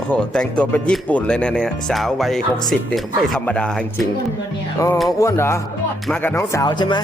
โอ้โห แต่งตัวเป็นญี่ปุ่นเลยนะเนี่ย สาววัย 60เนี่ยไม่ธรรมดาจริงอ้วนกว่าเนี่ยๆอ๋ออ้วนเหรอ มากับน้องสาวใช่ไหม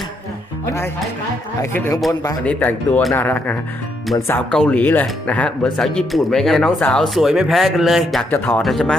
เอาดิไปไปไปไปขึ้นข้างบนไปวันนี้แต่งตัวน่ารักนะฮะเหมือนสาวเกาหลีเลยนะฮะ เหมือนสาวญี่ปุ่นไหมงั้นน้องสาวสวยไม่แพ้กันเลย อยากจะถอดนะใช่ไหม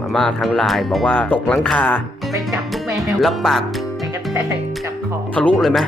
มามาทางไลน์บอกว่าตกหลังคา ไปจับลูกแมวแล้วปากไปกระแทกกับคอทะลุเลยไหม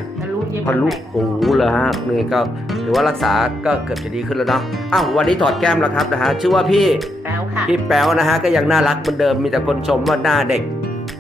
ทะลุเย็บทะลุหูเลยฮะนี่ก็ถือว่ารักษาก็เกือบจะดีขึ้นแล้วเนาะอ้าววันนี้ถอดแก้มแล้วครับนะฮะชื่อว่าพี่แล้วค่ะ พี่แป๊วนะฮะก็ยังน่ารักเหมือนเดิมมีแต่คนชมว่าหน้าเด็ก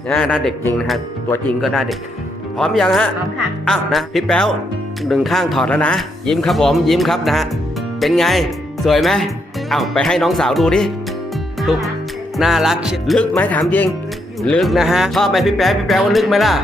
นะหน้าเด็กจริงนะฮะตัวจริงก็หน้าเด็ก พร้อมยังฮะพร้อมค่ะ อ้าวนะพี่แป๊วหนึ่งข้างถอดแล้วนะ ยิ้มครับผมยิ้มครับนะฮะเป็นไงสวยไหมอ้าวไปให้น้องสาวดูดิทุกน่ารักเชียวลึกไหมถามจริง ลึกนะฮะชอบไหมพี่แป๊วพี่แป๊วว่าลึกไหมล่ะ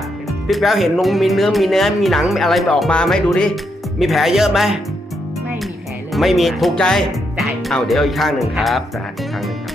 พี่แป๊วเห็นนงมีเนื้อมีเนื้อมีหนังอะไรออกมาไหมดูดิมีแผลเยอะไหมไม่มีแผลเลยไม่มีถูกใจใจเอาเดี๋ยวอีกข้างหนึ่งครับนะฮะอีกข้างหนึ่งครับ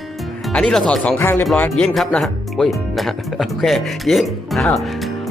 อันนี้เราถอดสองข้างเรียบร้อยยิ้มครับนะฮะอุ้ยนะฮะโอเคยิ้มอ้าว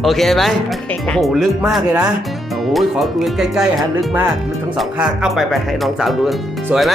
โอเคไหมโอเคโอ้ค่ะโหลึกมากเลยนะโอ้โหขอดูใกล้ๆฮะลึกมากลึกทั้งสองข้างเอาไปไปให้น้องสาวดูสวยไหม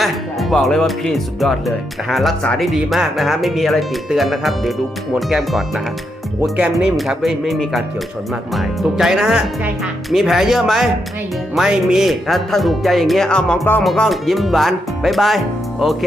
บอกเลยว่าพี่สุดยอดเลยนะฮะรักษาได้ดีมากนะฮะไม่มีอะไรติเตือนนะครับเดี๋ยวดูมวลแก้มก่อนนะฮะ โอ้โหแก้มนิ่มครับไม่ไม่มีการเขียวชนมากมาย ถูกใจนะฮะใจค่ะ มีแผลเยอะไหม ไม่เยอะ ไม่มีถ้าถ้าถูกใจอย่างเงี้ยเอามองกล้องมองกล้องยิ้มหวานบายบายโอเค